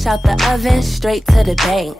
Fresh out the oven, straight to the bank.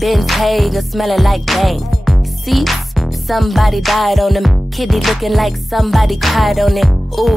Bentayga smelling like bank. Seats, somebody died on them. Kitty looking like somebody cried on it. Ooh,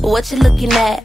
what you looking at?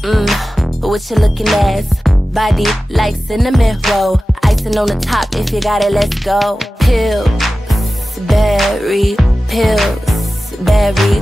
Mmm, what you looking at? Body like cinnamon roll. Icing on the top, if you got it, let's go. Pills, berry, pills, berry,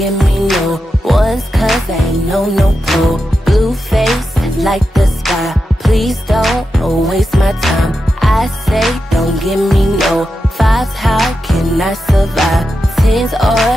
give me no ones cause I ain't no no pro. Blue face like the sky. Please don't waste my time. I say don't give me no fives. How can I survive? Tens or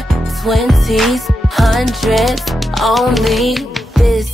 twenties, hundreds only. This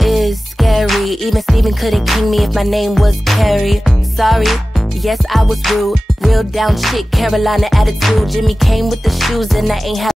is scary. Even Steven couldn't king me if my name was Carrie. Sorry. Yes, I was rude. Real down chick, Carolina attitude. Jimmy came with the shoes, and I ain't have.